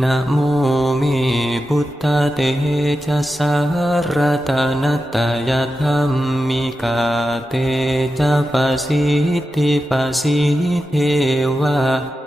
นะโมเมพุทธเตชะสารตานตายธรรมมิกาเตจะปสิทธิปสิเทวา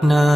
นา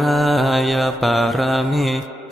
รายปารเม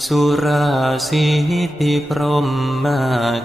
สุราสิติพรหมมา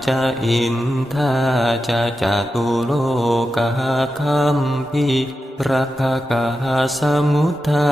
จะอินทาจะจตุโลกาคัมพีรักกาสมุทธา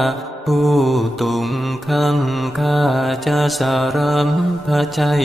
ผู้ตุงขังคา จะสารัมพชัย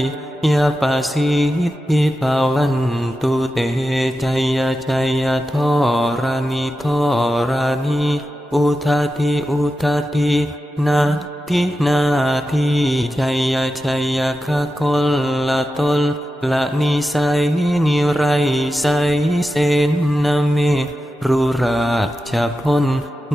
ยาปาสิทธิภาวันตุเตใจยาใจยาทอรานิทอรานิอุทาทิอุทาทินาทินาทิชัยยชัยยคะคนละตนละนิสัยนิไรใสเสนนเมรุราชพล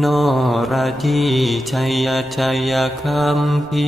นราจีชัยยชัยาคัมพี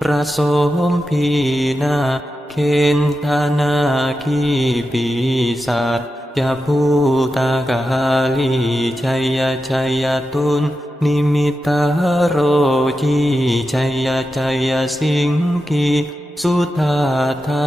ประสมพีนาเคนธานาคีปีศาจจะพูตากาลีชัยยชัยตุนนิมิตาโรจีชัยยชัยสิงกีสุธาธา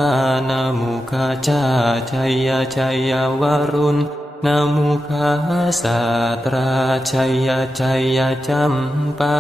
นามุขจาชัยยชัยวรุณนามุขาสาตราชัยยชัยจัมปา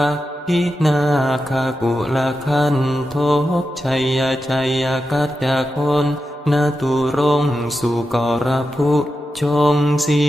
พินาคากุลคันทบชัยยชัยกัจจคนนาตุรงสุกรภุชงสี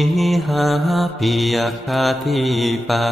หาปิยคาทิปา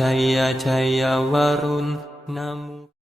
ชัยยชัยวรุณนามุ